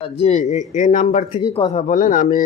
জি এ- এই নাম্বার থেকেই কথা বলেন আমি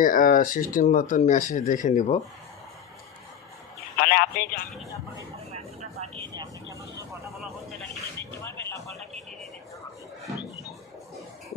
সিস্টেম মতন মেসেজ দেখে নিব। মানে আপনি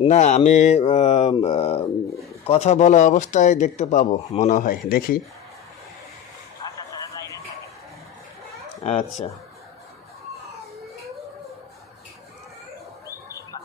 না আমি কথা বলা অবস্থায় দেখতে পাবো মনে হয় দেখি। আচ্ছা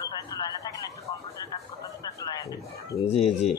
স্যার একটু লাইনে থাকেন একটু কম্পিউটারে কাজ করতে হচ্ছে একটু লাইনে থাকেন জি জি।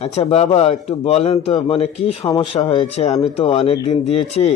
আচ্ছা বাবা একটু বলেন তো মানে কি সমস্যা হয়েছে? আমি তো অনেক দিন দিয়েছি।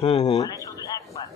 হ্যাঁ হয়। মানে শুধু একবার।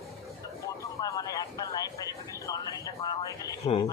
তো প্রথমবার মানে একবার লাইভ ভেরিফিকেশন অনলাইনটা করা হয়ে হয়ে।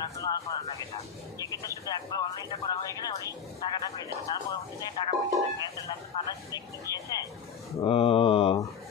ও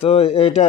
তো এটা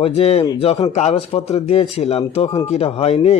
ওই যে যখন কাগজপত্র দিয়েছিলাম, তখন কি এটা হয়নি?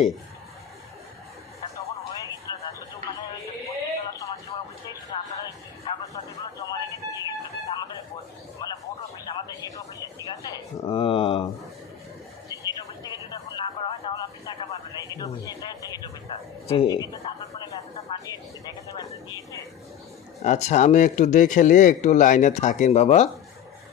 আচ্ছা আমি একটু দেখে নিয়ে একটু লাইনে থাকেন বাবা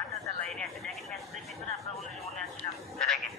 আচ্ছা স্যার লাইনে আছে দেখেন মেসেজের ভিতরে আপনার মনে মনে আসছিলাম দেখেন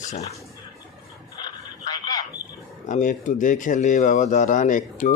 আচ্ছা। আমি একটু দেখে নিই বাবা, দাঁড়ান একটু।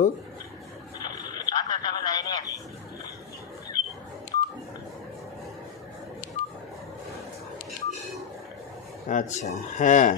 আচ্ছা হ্যাঁ।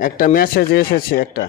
একটা মেসেজ এসেছে, একটা।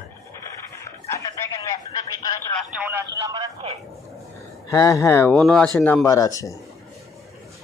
হ্যাঁ হ্যাঁ উনআশি নাম্বার আছে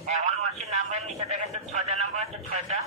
হ্যাঁ মনে আছে নাম্বার নিচে দেখেন তো ছয়টা নাম্বার আছে ছয়টা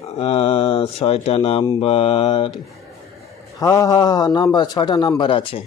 আহ, ছয়টা নাম্বার। হ্যাঁ হ্যাঁ হ্যাঁ নাম্বার ছয়টা নাম্বার আছে।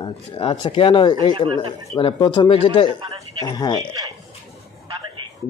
আচ্ছা আচ্ছা আচ্ছা কেন এই মানে প্রথমে যেটা হ্যাঁ।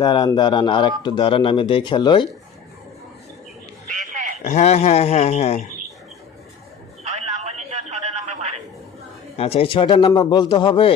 দাঁড়ান দাঁড়ান আর একটু দাঁড়ান আমি দেখে লই। হ্যাঁ হ্যাঁ হ্যাঁ হ্যাঁ। আচ্ছা এই ছয়টা নাম্বার বলতে হবে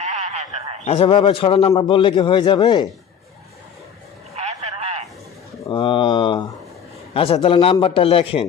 হ্যাঁ হ্যাঁ হ্যাঁ স্যার হ্যাঁ আচ্ছা বাবা ছটা নাম্বার বললে কি হয়ে যাবে? হ্যাঁ হ্যাঁ। ও আচ্ছা তাহলে নাম্বারটা লেখেন।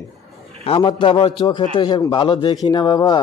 আমার তো আবার চোখে তো সেরকম ভালো দেখি না বাবা।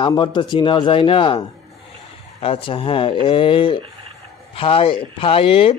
নাম্বার তো চেনাও যায় না। আচ্ছা হ্যাঁ এই ফাইভ। ফাইভ।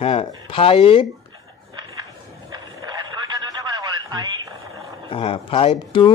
হ্যাঁ ফাইভ বলেন ভাই হ্যাঁ ফাইভ টু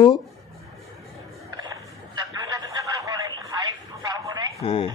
স্যার দুইটা দুইটা করে বলেন ফাইভ তারপরে হ্যাঁ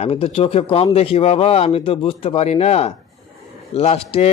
আমি তো চোখে কম দেখি বাবা, আমি তো বুঝতে পারি না। লাস্টে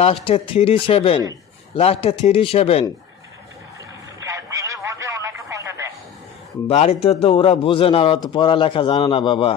লাস্টে থ্রি সেভেন লাস্টে থ্রি সেভেন বাড়িতে তো ওরা বুঝে না অত পড়ালেখা জানে না বাবা।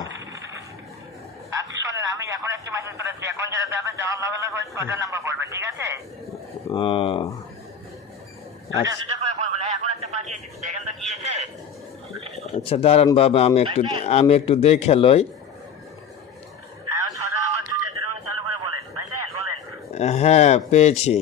ও আচ্ছা দুইটা করে বলবেন এখন একটা পাঠিয়ে দিচ্ছি দেখেন তো গিয়েছে আচ্ছা দাঁড়ান বাবা আমি একটু আমি একটু দেখে লই। হ্যাঁ হ্যাঁ পেয়েছি।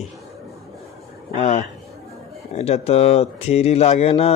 এটা তো থ্রি লাগে না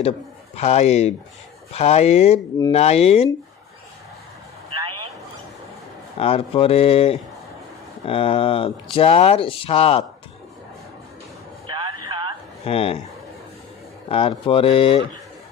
এটা ফাইভ ফাইভ নাইন নাইন তারপরে চার সাত। হ্যাঁ সাত। হ্যাঁ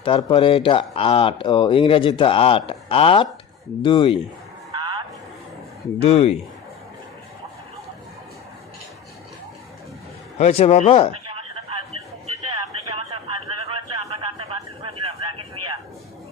তারপরে এটা আট, ও, ইংরেজিতে আট আট, দুই। দুই। হয়েছে বাবা?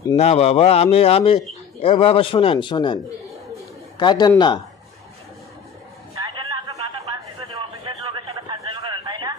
না বাবা, আমি আমি, এ বাবা, শোনেন শোনেন। কাটেন না।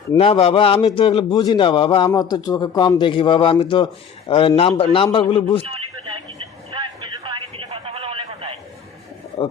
না বাবা আমি তো এগুলো বুঝি না বাবা আমার তো চোখে কম দেখি বাবা আমি তো নাম্বার নাম্বারগুলো বুঝ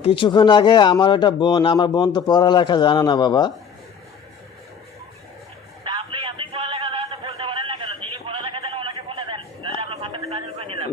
কিছুক্ষণ আগে আমার ওটা বোন আমার বোন তো পড়ালেখা জানে না বাবা।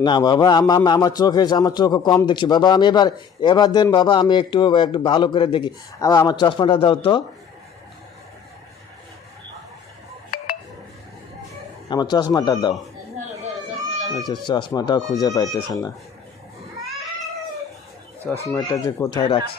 না বাবা আমার আমার চোখে আমার চোখে কম দেখছি বাবা আমি এবার এবার দেন বাবা আমি একটু একটু ভালো করে দেখি। আবার আমার চশমাটা দাও তো। আমার চশমাটা দাও। আচ্ছা চশমাটাও খুঁজে পাইতেছে না। চশমাটা যে কোথায় রাখছে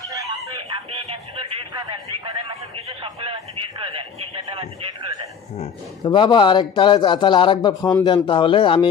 হ্যাঁ। তো বাবা, আরেক তাহলে তাহলে আরেকবার ফোন দেন তাহলে। আমি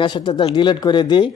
মেসেজটা তাহলে ডিলিট করে দিই।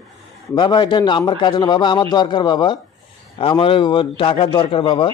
বাবা, এটা আমার কাটে না। বাবা, আমার দরকার বাবা। আমার টাকার দরকার বাবা।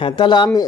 হ্যাঁ তাহলে আমি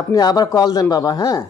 আপনি আবার কল দেন বাবা হ্যাঁ।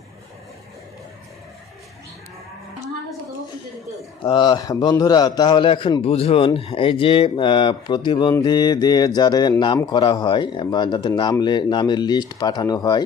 বন্ধুরা, তাহলে এখন বুঝুন, এই যে প্রতিবন্ধীদের যাদের নাম করা হয় বা যাদের নাম নামের লিস্ট পাঠানো হয়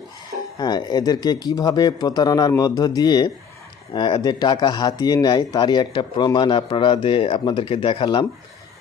হ্যাঁ এদেরকে কীভাবে প্রতারণার মধ্য দিয়ে এদের টাকা হাতিয়ে নেয় তারই একটা প্রমাণ আপনারা আপনাদেরকে দেখালাম।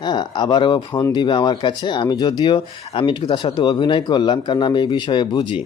হ্যাঁ আবারও ফোন দিবে আমার কাছে। আমি যদিও, আমি একটু তার সাথে অভিনয় করলাম, কারণ আমি এই বিষয়ে বুঝি।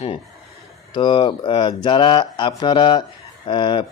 হ্যাঁ তো যারা, আপনারা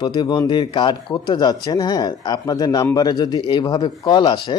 প্রতিবন্ধীর কার্ড করতে যাচ্ছেন হ্যাঁ আপনাদের নাম্বারে যদি এইভাবে কল আসে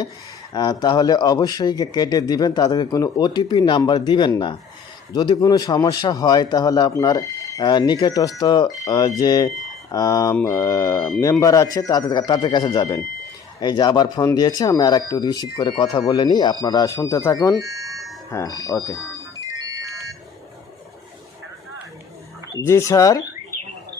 তাহলে অবশ্যই কেটে দিবেন, তাদেরকে কোনো ওটিপি নাম্বার দিবেন না। যদি কোনো সমস্যা হয়, তাহলে আপনার নিকটস্থ যে মেম্বার আছে, তাদের তাদের কাছে যাবেন। এই যে আবার ফোন দিয়েছে, আমি আর একটু রিসিভ করে কথা বলে নিই, আপনারা শুনতে থাকুন। হ্যাঁ ওকে। জি, স্যার।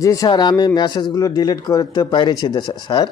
জি স্যার আমি মেসেজগুলো ডিলিট করতে পেরেছি স্যার।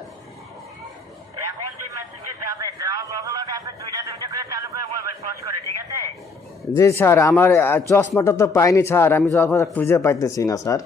জি স্যার আমার চশমাটা তো পাইনি স্যার আমি চশমাটা খুঁজে পাইতেছি না স্যার।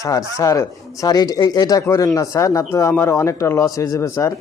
স্যার স্যার স্যার এটা করেন না স্যার না তো আমার অনেকটা লস হয়ে যাবে স্যার।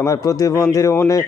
আমার প্রতিবন্ধীর অনেক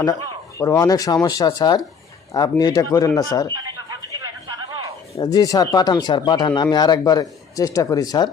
অনেক ওর অনেক সমস্যা স্যার। আপনি এটা করেন না স্যার। জি স্যার পাঠান স্যার পাঠান। আমি আর একবার চেষ্টা করি স্যার।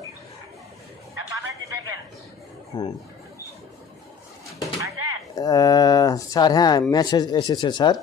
হ্যাঁ, স্যার হ্যাঁ মেসেজ এসেছে স্যার।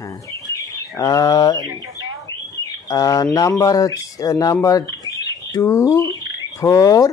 হ্যাঁ। নাম্বার হচ্ছে নাম্বার টু ফোর।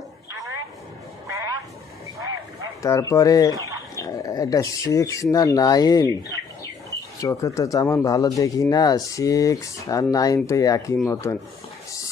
তারপরে এটা সিক্স না নাইন চোখে তো তেমন ভালো দেখি না। সিক্স আর নাইন তো একই মতন।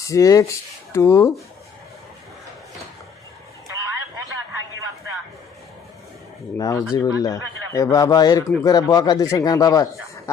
সিক্স টু নাজিবুল্লাহ এ বাবা, এরকম করে বকা দিচ্ছেন কেন বাবা?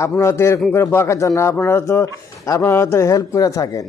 আপনারা তো এরকম করে বকা দেন না, আপনারা তো আপনারা তো হেল্প করে থাকেন।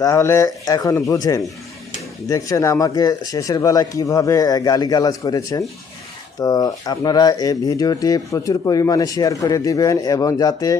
তাহলে এখন বুঝেন। দেখছেন আমাকে শেষের বেলায় কীভাবে গালিগালাজ করেছেন। তো আপনারা এই ভিডিওটি প্রচুর পরিমাণে শেয়ার করে দিবেন এবং যাতে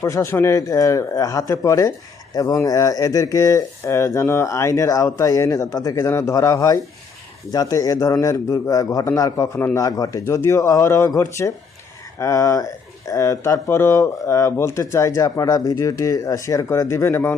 প্রশাসনের হাতে পড়ে এবং এদেরকে যেন আইনের আওতায় এনে তাদেরকে যেন ধরা হয়, যাতে এ ধরনের ঘটনা আর কখনো না ঘটে। যদিও অহরহ ঘটছে তারপরও বলতে চাই যে আপনারা ভিডিওটি শেয়ার করে দিবেন এবং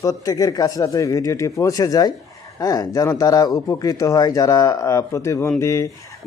প্রত্যেকের কাছে যাতে ভিডিওটি পৌঁছে যায় হ্যাঁ যেন তারা উপকৃত হয়, যারা প্রতিবন্ধী,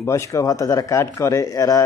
বয়স্ক ভাতা যারা কার্ড করে, এরা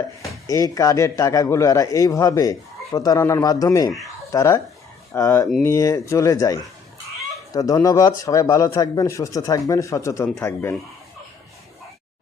এই কার্ডের টাকাগুলো এরা এইভাবে প্রতারণার মাধ্যমে তারা নিয়ে চলে যায়। তো ধন্যবাদ, সবাই ভালো থাকবেন, সুস্থ থাকবেন, সচেতন থাকবেন।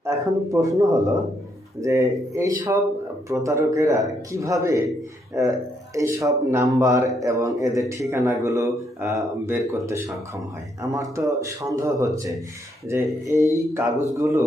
এখন প্রশ্ন হলো যে এই সব প্রতারকেরা কীভাবে এই সব নাম্বার এবং এদের ঠিকানাগুলো বের করতে সক্ষম হয়? আমার তো সন্দেহ হচ্ছে যে এই কাগজগুলো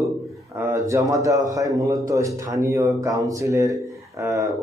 জমা দেওয়া হয় মূলত স্থানীয় কাউন্সিলের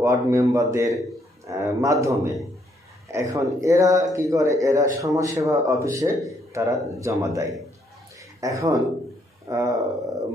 ওয়ার্ড মেম্বারদের মাধ্যমে। এখন এরা কি করে? এরা সমাজসেবা অফিসে তারা জমা দেয়। এখন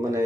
মানে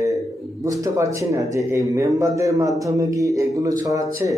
বুঝতে পারছি না যে এই মেম্বারদের মাধ্যমে কি এগুলো ছড়াচ্ছে?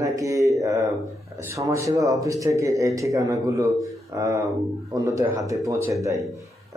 নাকি সমাজসেবা অফিস থেকে এই ঠিকানাগুলো অন্যদের হাতে পৌঁছে দেয়?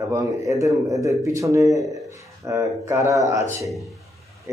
এবং এদের এদের পিছনে কারা আছে?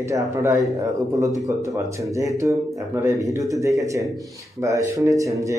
এটা আপনারাই উপলব্ধি করতে পারছেন। যেহেতু আপনারা এই ভিডিওতে দেখেছেন বা শুনেছেন যে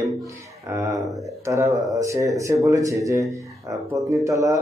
তারা, সে সে বলেছে যে পত্নীতলা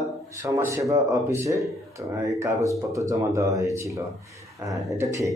সমাজসেবা অফিসে কাগজপত্র জমা দেওয়া হয়েছিল। হ্যাঁ, এটা ঠিক।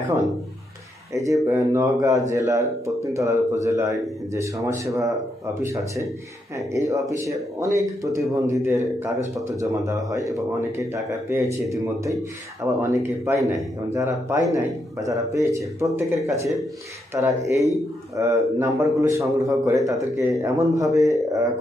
এখন এই যে নওগাঁ জেলার পত্নীতলা উপজেলায় যে সমাজসেবা অফিস আছে হ্যাঁ এই অফিসে অনেক প্রতিবন্ধীদের কাগজপত্র জমা দেওয়া হয় এবং অনেকে টাকা পেয়েছে ইতিমধ্যেই আবার অনেকে পায় নাই। এবং যারা পায় নাই বা যারা পেয়েছে প্রত্যেকের কাছে তারা এই নাম্বারগুলো সংগ্রহ করে তাদেরকে এমনভাবে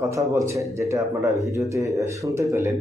কথা বলছে যেটা আপনারা ভিডিওতে শুনতে পেলেন।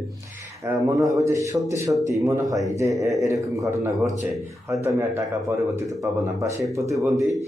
মনে হবে যে সত্যি সত্যি মনে হয় যে এরকম ঘটনা ঘটছে। হয়তো আমি আর টাকা পরবর্তীতে পাবো না বা সেই প্রতিবন্ধী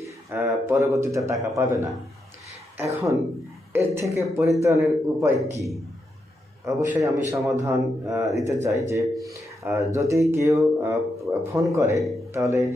পরবর্তীতে টাকা পাবে না। এখন এর থেকে পরিত্রাণের উপায় কি? অবশ্যই আমি সমাধান দিতে চাই যে যদি কেউ ফোন করে, তাহলে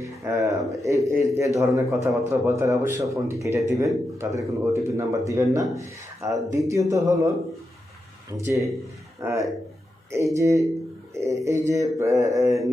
এই, এই- ধরনের কথাবার্তা বলতে অবশ্যই ফোনটি কেটে দিবেন। তাদের কোনো ওটিপি নাম্বার দিবেন না। আর দ্বিতীয়ত হলো যে এই যে এই যে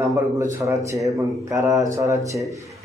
নাম্বারগুলো ছড়াচ্ছে এবং কারা ছড়াচ্ছে,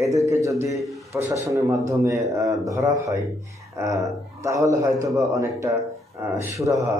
এদেরকে যদি প্রশাসনের মাধ্যমে ধরা হয় তাহলে হয়তো বা অনেকটা সুরাহা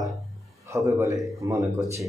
হবে বলে মনে করছি।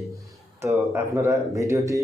তো আপনারা ভিডিওটি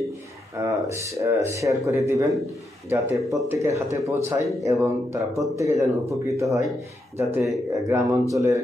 শেয়ার করে দিবেন, যাতে প্রত্যেকের হাতে পৌঁছায় এবং তারা প্রত্যেকে যেন উপকৃত হয়, যাতে গ্রাম অঞ্চলের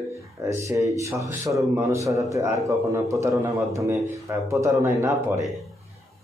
সেই সহজ সরল মানুষরা যাতে আর কখনো প্রতারণার মাধ্যমে প্রতারণায় না পড়ে।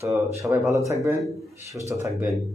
তো সবাই ভালো থাকবেন, সুস্থ থাকবেন।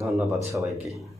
ধন্যবাদ সবাইকে।